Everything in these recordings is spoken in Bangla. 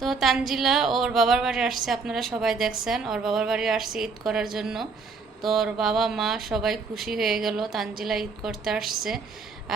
তো তানজিলা, ওর বাবার বাড়ি আসছে, আপনারা সবাই দেখছেন। ওর বাবার বাড়ি আসছে ঈদ করার জন্য। তো ওর বাবা, মা সবাই খুশি হয়ে গেল, তানজিলা ঈদ করতে আসছে।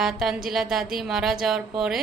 আর তানজিলা দাদি মারা যাওয়ার পরে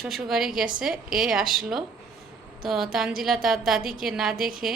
শ্বশুরবাড়ি গেছে এই আসলো। তো তানজিলা তার দাদিকে না দেখে,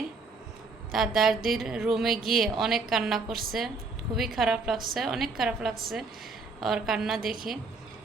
তার দাদির রুমে গিয়ে অনেক কান্না করছে। খুবই খারাপ লাগছে, অনেক খারাপ লাগছে ওর কান্না দেখে।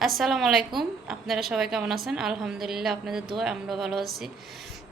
আসসালামু আলাইকুম। আপনারা সবাই কেমন আছেন? আলহামদুলিল্লাহ, আপনাদের দোয়া আমরা ভালো আছি।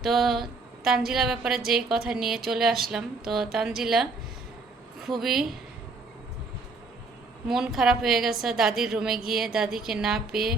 তো তানজিলা ব্যাপারে যেই কথা নিয়ে চলে আসলাম, তো তানজিলা খুবই মন খারাপ হয়ে গেছে দাদির রুমে গিয়ে। দাদিকে না পেয়ে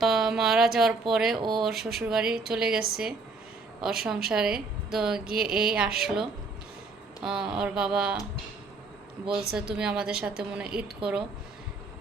তো মারা যাওয়ার পরে ও ওর শ্বশুরবাড়ি চলে গেছে, ওর সংসারে। তো গিয়ে এই আসলো। ওর বাবা বলছে, তুমি আমাদের সাথে মনে ঈদ করো।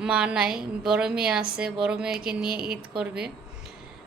মা নাই, বড় মেয়ে আছে, বড় মেয়েকে নিয়ে ঈদ করবে।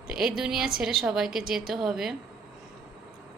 তো এই দুনিয়া ছেড়ে সবাইকে যেতে হবে।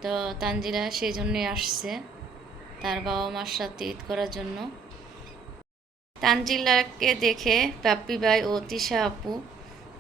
তো তানজিলা সেই জন্যই আসছে তার বাবা মার সাথে ঈদ করার জন্য। তানজিলাকে দেখে পাপ্পি ভাই ও তিশা আপু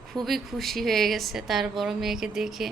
খুবই খুশি হয়ে গেছে তার বড় মেয়েকে দেখে।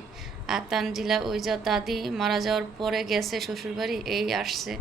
আর তানজিলা ওই যা দাদি মারা যাওয়ার পরে গেছে শ্বশুরবাড়ি, এই আসছে।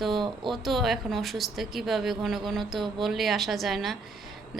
তো ও তো এখন অসুস্থ, কীভাবে ঘন ঘন তো বললেই আসা যায় না।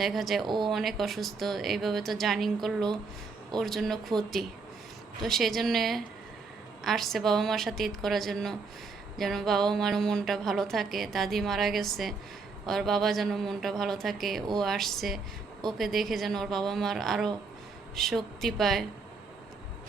দেখা যায় ও অনেক অসুস্থ, এইভাবে তো জার্নিং করল ওর জন্য ক্ষতি। তো সেই জন্যে আসছে বাবা মার সাথে ঈদ করার জন্য। যেন বাবা মার মনটা ভালো থাকে, দাদি মারা গেছে, ওর বাবা যেন মনটা ভালো থাকে, ও আসছে। ওকে দেখে যেন ওর বাবা মার আরও শক্তি পায়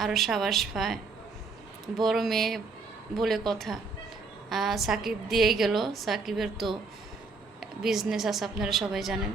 আরও সাবাস পায়। বড় মেয়ে বলে কথা। সাকিব দিয়েই গেল, সাকিবের তো বিজনেস আছে, আপনারা সবাই জানেন।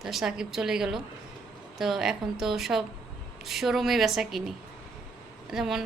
তো সাকিব চলে গেল। তো এখন তো সব শোরুমে বেচা কিনি। যেমন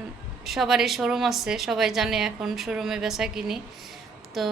সবারই শোরুম আছে, সবাই জানে এখন শোরুমে বেচা কিনি। তো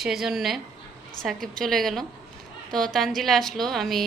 সেজন্যে সাকিব চলে গেল। তো তানজিলা আসলো, আমি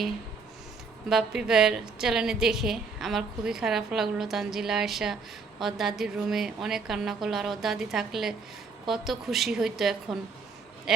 বাপ্পি ভাইয়ের চ্যানেলে দেখে আমার খুবই খারাপ লাগল। তানজিলা আয়সা ওর দাদির রুমে অনেক কান্না করল, আর ওর দাদি থাকলে কত খুশি হইতো এখন।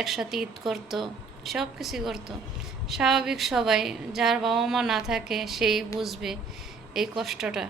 একসাথে ঈদ করতো সব কিছুই করতো। স্বাভাবিক সবাই, যার বাবা মা না থাকে, সেই বুঝবে এই কষ্টটা।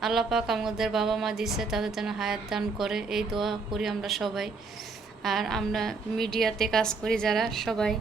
আল্লাহ পাক আমাদের বাবা মা দিছে, তাদের যেন হায়াত দান করে, এই দোয়া করি আমরা সবাই। আর আমরা মিডিয়াতে কাজ করি যারা, সবাই।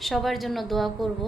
সবার জন্য দোয়া করব,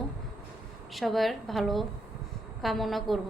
সবার ভালো কামনা করব।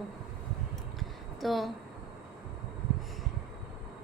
তো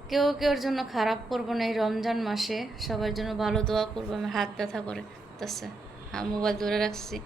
কেউ কেউর জন্য খারাপ করব না এই রমজান মাসে, সবার জন্য ভালো দোয়া করব আমি হাত ব্যথা করে। তাছে হ্যাঁ মোবাইল ধরে রাখছি।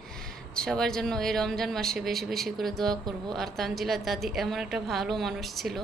সবার জন্য এই রমজান মাসে বেশি বেশি করে দোয়া করব। আর তানজিলার দাদি এমন একটা ভালো মানুষ ছিল,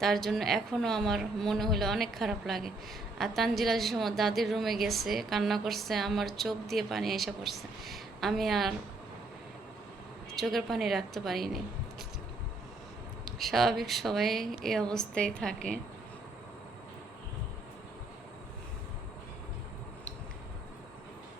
তার জন্য এখনও আমার মনে হলে অনেক খারাপ লাগে। আর তানজিলা যে সময় দাদির রুমে গেছে, কান্না করছে, আমার চোখ দিয়ে পানি এসে পড়ছে। আমি আর চোখের পানি রাখতে পারিনি। স্বাভাবিক সবাই এই অবস্থায় থাকে।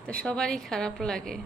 তো সবারই খারাপ লাগে।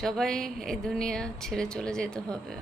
সবাই এই দুনিয়া ছেড়ে চলে যেতে হবে।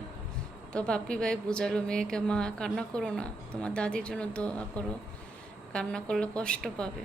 তো বাপি ভাই বুঝালো, মেয়েকে মা কান্না করো না, তোমার দাদির জন্য দোয়া করো, কান্না করলে কষ্ট পাবে।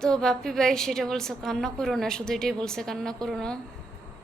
তো বাপি ভাই সেটা বলছে, কান্না করো না, শুধু এটাই বলছে, কান্না করো না,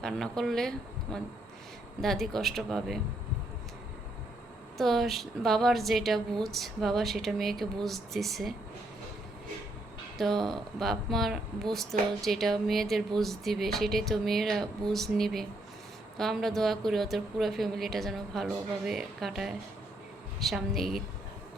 কান্না করলে তোমার দাদি কষ্ট পাবে। তো বাবার যেটা বুঝ, বাবা সেটা মেয়েকে বুঝ দিছে। তো বাপ মার বুঝতো যেটা মেয়েদের বুঝ দিবে, সেটাই তো মেয়েরা বুঝ নিবে। তো আমরা দোয়া করি ওদের পুরো ফ্যামিলিটা যেন ভালোভাবে কাটায়, সামনে ঈদ,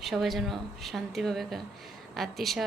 সবাই যেন শান্তিভাবে তিশা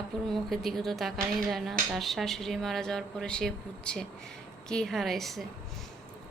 আপুর মুখের দিকে তো তাকানোই যায় না, তার শাশুড়ি মারা যাওয়ার পরে সে বুঝছে কি হারাইছে।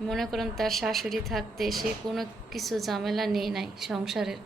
মনে করেন তার শাশুড়ি থাকতে সে কোনো কিছু ঝামেলা নেই নাই সংসারের।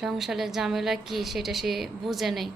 সংসারের ঝামেলা কি সেটা সে বুঝে নেই।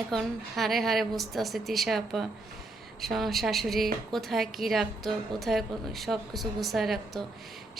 এখন হারে হারে বুঝতে আছে তিশা আপা শাশুড়ি কোথায় কি রাখতো, কোথায় সব কিছু গুছায় রাখতো,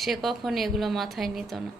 সে কখনই এগুলো মাথায় নিত না।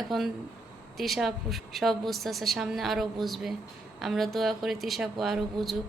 এখন তিশা আপু সব বুঝতেছে সামনে আরও বুঝবে। আমরা দোয়া করি তিশা আপু আরও বুঝুক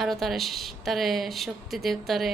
আরও তারে তারে শক্তি দেখ তারে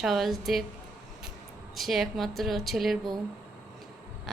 সাহস দেখ সে একমাত্র ছেলের বউ।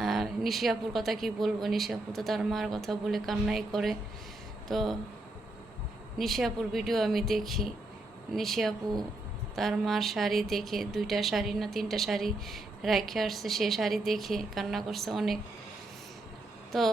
আর নিশি আপুর কথা কি বলব, নিশি আপু তো তার মার কথা বলে কান্নাই করে। তো নিশি আপুর ভিডিও আমি দেখি। নিশি আপু তার মার শাড়ি দেখে, দুইটা শাড়ি না তিনটা শাড়ি রাখে আসছে, সে শাড়ি দেখে কান্না করছে অনেক। তো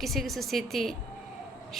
কিছু কিছু স্মৃতি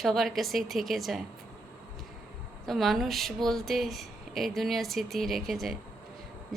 সবার কাছেই থেকে যায়। তো মানুষ বলতে এই দুনিয়ার স্মৃতি রেখে যায়।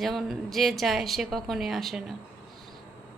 যেমন যে যায়, সে কখনই আসে না।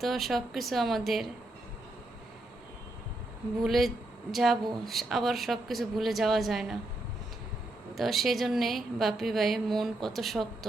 তো সব কিছু আমাদের ভুলে যাব আবার সব কিছু ভুলে যাওয়া যায় না। তো সেই জন্যে বাপি ভাই মন কত শক্ত,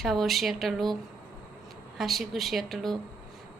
সাহসী একটা লোক হাসি খুশি একটা লোক।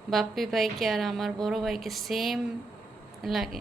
বাপ্পি ভাইকে আর আমার বড় ভাইকে সেম লাগে।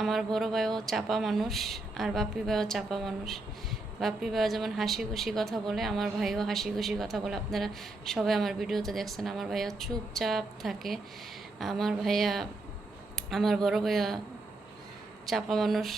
আমার বড় ভাইও চাপা মানুষ আর বাপ্পি ভাইও চাপা মানুষ। বাপ্পি ভাইও যেমন হাসি খুশি কথা বলে, আমার ভাইও হাসি খুশি কথা বলে। আপনারা সবাই আমার ভিডিওতে দেখছেন, আমার ভাইয়া চুপচাপ থাকে। আমার ভাইয়া, আমার বড় ভাইয়া চাপা মানুষ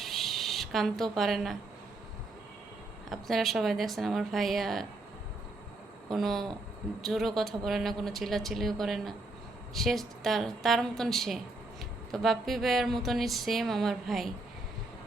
কানতেও পারে না। আপনারা সবাই দেখছেন আমার ভাইয়া কোনো জোরও কথা বলে না, কোনো চিল্লাচিল্লিও করে না। সে তার তার মতন সে। তো বাপ্পি ভাইয়ের মতনই সেম আমার ভাই।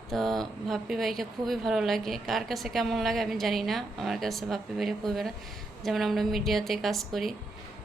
তো বাপ্পি ভাইকে খুবই ভালো লাগে। কার কাছে কেমন লাগে আমি জানি না। আমার কাছে বাপ্পি ভাইকে খুবই ভালো যেমন আমরা মিডিয়াতে কাজ করি,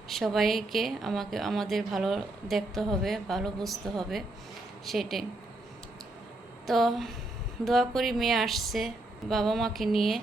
সবাইকে আমাকে, আমাদের ভালো দেখতে হবে, ভালো বুঝতে হবে, সেটাই। তো দোয়া করি মেয়ে আসছে, বাবা মাকে নিয়ে।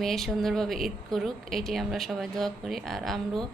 মেয়ে সুন্দরভাবে ঈদ করুক, এটি আমরা সবাই দোয়া করি। আর আমরাও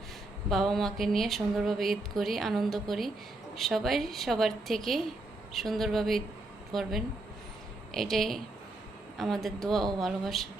বাবা মাকে নিয়ে সুন্দরভাবে ঈদ করি, আনন্দ করি। সবাই সবার থেকে সুন্দরভাবে ঈদ করবেন। এটাই আমাদের দোয়া ও ভালোবাসা।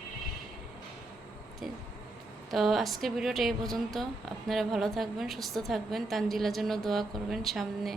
তো আজকের ভিডিওটা এই পর্যন্ত। আপনারা ভালো থাকবেন, সুস্থ থাকবেন। তানজিলার জন্য দোয়া করবেন। সামনে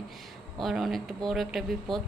ওর অনেকটা বড় একটা বিপদ।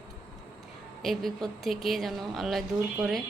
এই বিপদ থেকে যেন আল্লাহ দূর করে।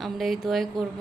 আমরা এই দোয়াই করব।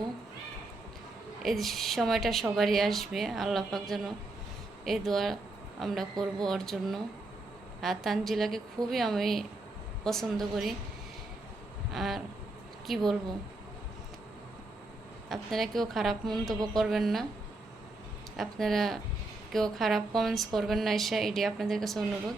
এই সময়টা সবারই আসবে। আল্লাহ পাক যেন এই দোয়া আমরা করব ওর জন্য। আর তানজিলাকে খুবই আমি পছন্দ করি। আর কি বলব? আপনারা কেউ খারাপ মন্তব্য করবেন না। আপনারা কেউ খারাপ কমেন্টস করবেন না, এসে এটি আপনাদের কাছে অনুরোধ।